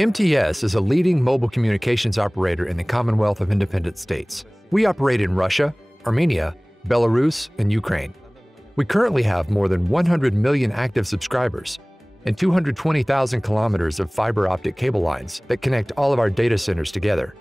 MTS is a leading mobile communications operator in the Commonwealth of Independent States. We operate in Russia, Armenia, Belarus, and Ukraine. We currently have more than 100 million active subscribers and 220,000 kilometers of fiber optic cable lines that connect all of our data centers together.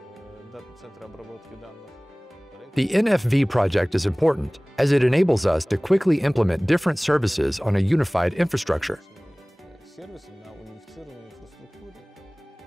The NFV project is important as it enables us to quickly implement different services on a unified infrastructure.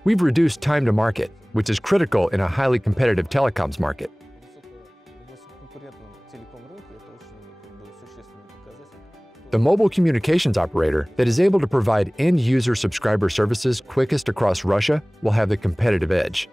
We've reduced time to market, which is critical in a highly competitive telecoms market. The mobile communications operator that is able to provide end-user subscriber services quickest across Russia will have the competitive edge.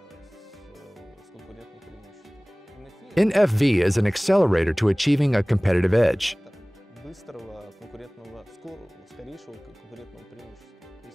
NFV is an accelerator to achieving a competitive edge.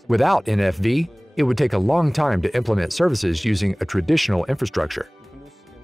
Without NFV, it would take a long time to implement services using a traditional infrastructure.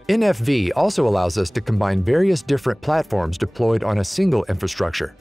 NFV also allows us to combine various different platforms deployed on a single infrastructure.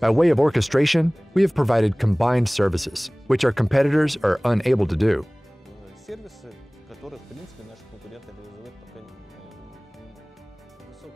By way of orchestration, we have provided combined services, which our competitors are unable to do.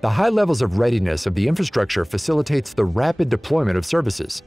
The high levels of readiness of the infrastructure facilitates the rapid deployment of services.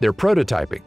They're prototyping,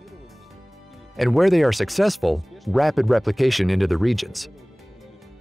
and where they are successful, rapid replication into the regions.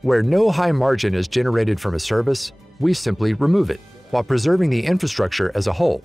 Where no high margin is generated from a service, we simply remove it, while preserving the infrastructure as a whole.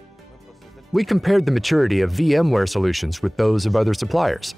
We compared the maturity of VMware solutions with those of other suppliers.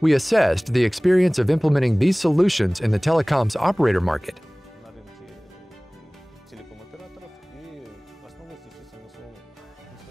We assessed the experience of implementing these solutions in the telecoms operator market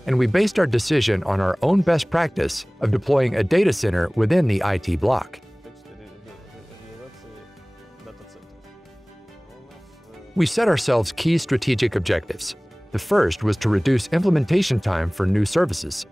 and we based our decision on our own best practice of deploying a data center within the IT block. We set ourselves key strategic objectives. The first was to reduce implementation time for new services.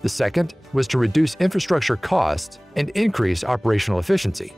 The second was to reduce infrastructure costs and increase operational efficiency.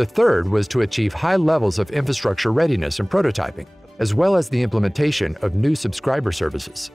The third was to achieve high levels of infrastructure readiness and prototyping as well as the implementation of new subscriber services.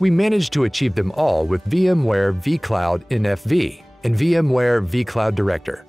We managed to achieve them all with VMware vCloud NFV and VMware vCloud Director.